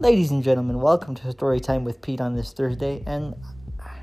Ladies and gentlemen, welcome to Story Time with Pete on this Thursday, and I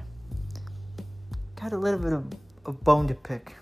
got a little bit of a bone to pick.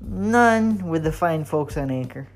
None with the fine folks on Anchor.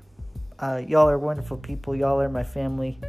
Uh, y'all are wonderful people. Y'all are my family.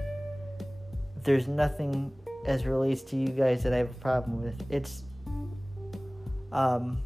There's nothing as relates to you guys that I have a problem with. It's um,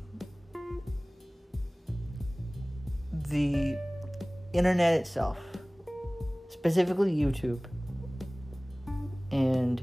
the internet itself, specifically YouTube, and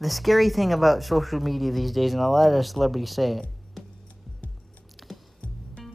the scary thing about social media these days, and a lot of celebrities say it,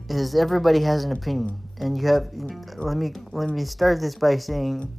is everybody has an opinion, and you have. Let me let me start this by saying,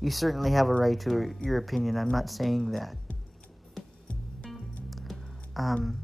you certainly have a right to your opinion. I'm not saying that. Um,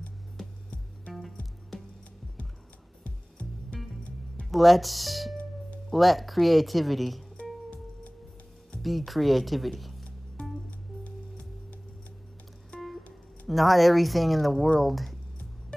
let's let creativity be creativity. Not everything in the world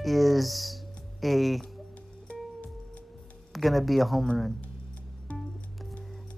is a gonna be a home run.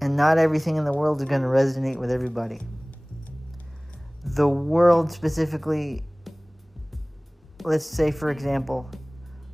And not everything in the world is gonna resonate with everybody. The world specifically let's say for example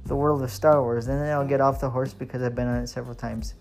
the world of Star Wars, and then I'll get off the horse because I've been on it several times,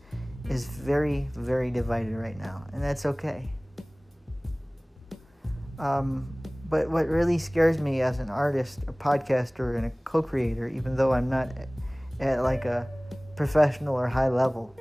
is very, very divided right now, and that's okay. Um, but what really scares me as an artist, a podcaster, and a co-creator, even though I'm not at like a professional or high level,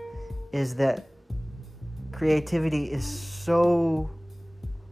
is that creativity is so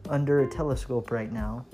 under a telescope right now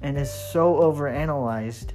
and is so overanalyzed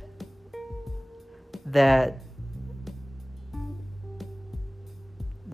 that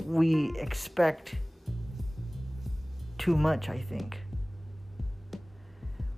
we expect too much, I think.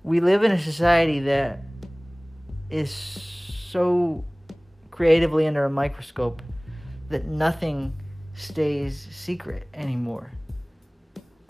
We live in a society that is so creatively under a microscope that nothing stays secret anymore.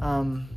Um,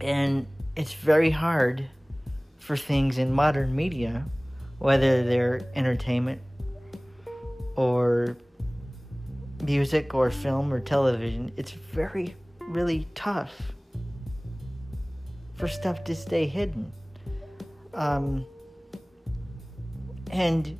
and it's very hard for things in modern media whether they're entertainment or music or film or television, it's very, really tough for stuff to stay hidden. Um, and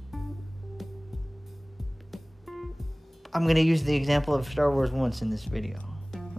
I'm going to use the example of Star Wars once in this video.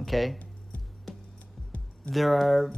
Okay? There are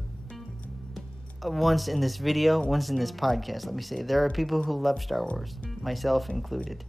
once in this video, once in this podcast, let me say, there are people who love Star Wars, myself included.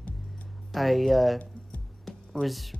I uh, was.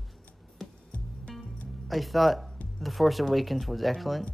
I thought The Force Awakens was excellent.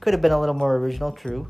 Could have been a little more original, true,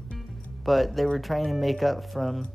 but they were trying to make up from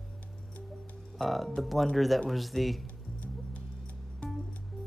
uh, the blunder that was the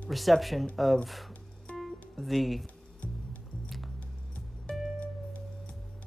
reception of the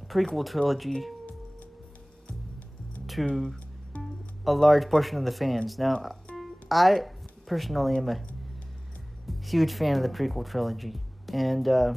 prequel trilogy to a large portion of the fans. Now, I personally am a huge fan of the prequel trilogy, and uh,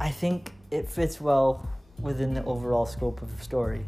I think it fits well within the overall scope of the story.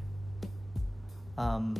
Um,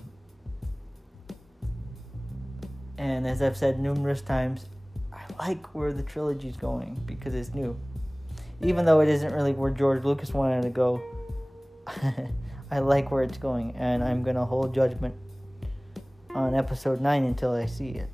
and as I've said numerous times, I like where the trilogy is going because it's new even though it isn't really where George Lucas wanted to go, I like where it's going, and I'm gonna hold judgment on episode 9 until I see it.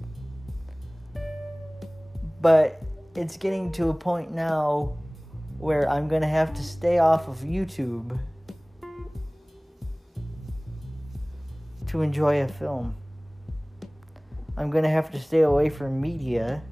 But it's getting to a point now where I'm gonna have to stay off of YouTube to enjoy a film. I'm gonna have to stay away from media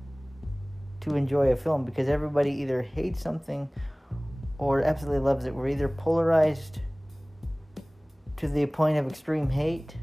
to enjoy a film because everybody either hates something or absolutely loves it. We're either polarized to the point of extreme hate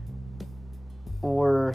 or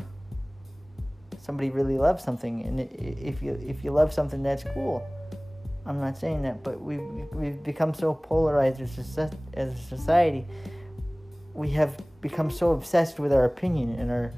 somebody really loves something and if you if you love something that's cool. I'm not saying that but we've we've become so polarized as a, as a society. We have become so obsessed with our opinion and our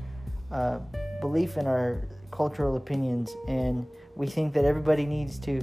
uh, belief in our cultural opinions and we think that everybody needs to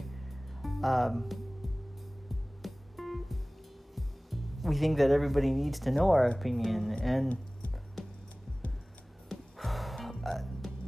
um, we think that everybody needs to know our opinion and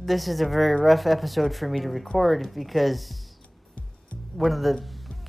this is a very rough episode for me to record because one of the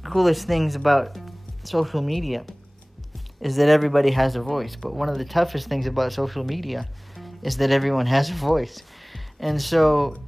coolest things about social media is that everybody has a voice. But one of the toughest things about social media is that everyone has a voice. And so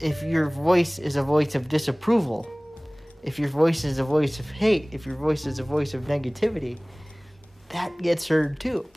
if your voice is a voice of disapproval, if your voice is a voice of hate, if your voice is a voice of negativity, that gets heard too.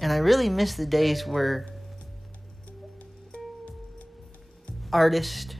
And I really miss the days where artists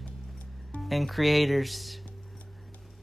and creators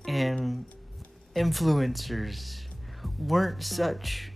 and influencers weren't such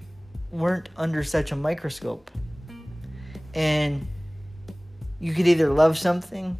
weren't under such a microscope. And you could either love something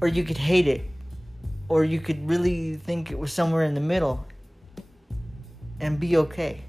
or you could hate it or you could really think it was somewhere in the middle and be okay.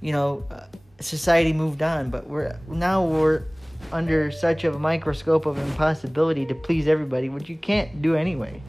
You know, uh, society moved on, but we're now we're under such a microscope of impossibility to please everybody, which you can't do anyway.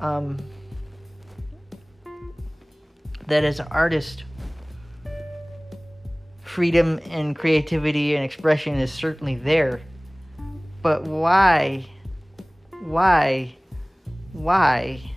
Um, that as an artist, freedom and creativity and expression is certainly there. But why, why, why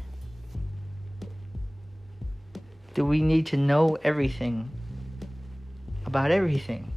do we need to know everything about everything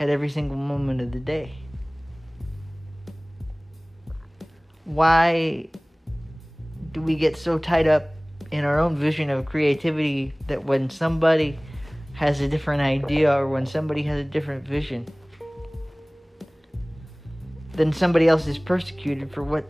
at every single moment of the day? Why do we get so tied up in our own vision of creativity that when somebody has a different idea or when somebody has a different vision, then somebody else is persecuted for what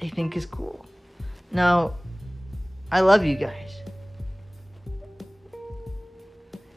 they think is cool. Now, I love you guys.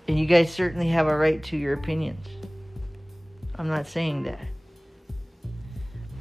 And you guys certainly have a right to your opinions. I'm not saying that.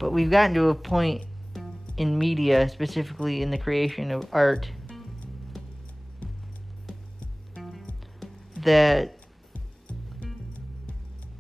But we've gotten to a point in media, specifically in the creation of art, that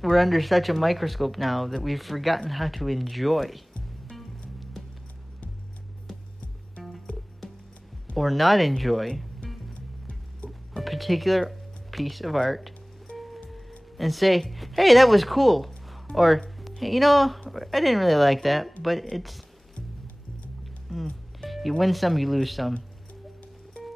we're under such a microscope now that we've forgotten how to enjoy or not enjoy a particular piece of art and say, hey, that was cool. Or, hey, you know, I didn't really like that, but it's. Mm, you win some, you lose some.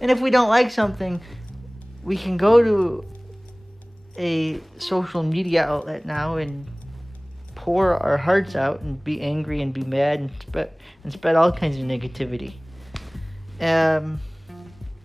And if we don't like something, we can go to a social media outlet now and pour our hearts out and be angry and be mad and spread and spread all kinds of negativity. Um,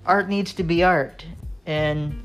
art needs to be art, and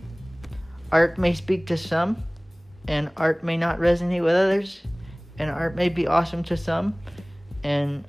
art may speak to some, and art may not resonate with others, and art may be awesome to some, and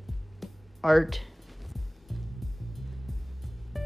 art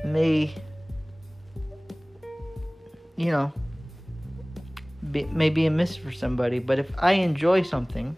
may you know, be, maybe a miss for somebody. But if I enjoy something,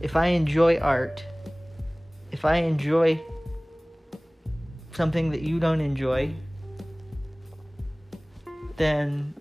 if I enjoy art, if I enjoy something that you don't enjoy, then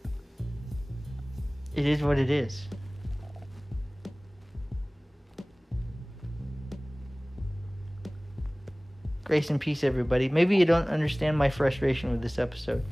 it is what it is. Grace and peace, everybody. Maybe you don't understand my frustration with this episode.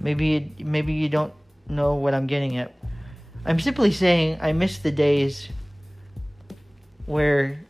Maybe maybe you don't know what I'm getting at. I'm simply saying I miss the days where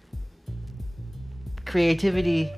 creativity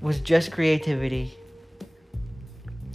was just creativity.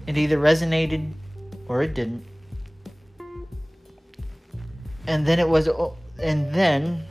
It either resonated or it didn't. And then it was and then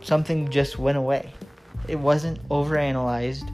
something just went away. It wasn't overanalyzed.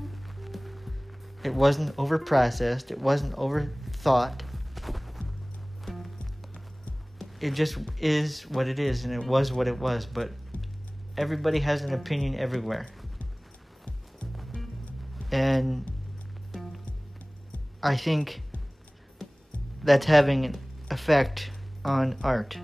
It wasn't overprocessed. It wasn't over thought. It just is what it is, and it was what it was, but everybody has an opinion everywhere. And I think that's having an effect on art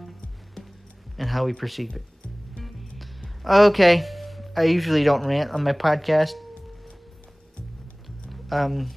and how we perceive it. Okay, I usually don't rant on my podcast. Um,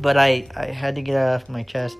but I, I had to get it off my chest.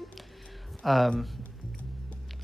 Um,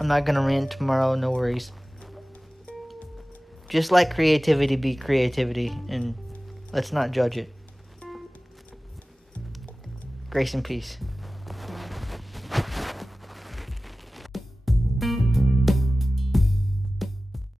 I'm not gonna rant tomorrow, no worries. Just let creativity be creativity, and let's not judge it. Grace and peace.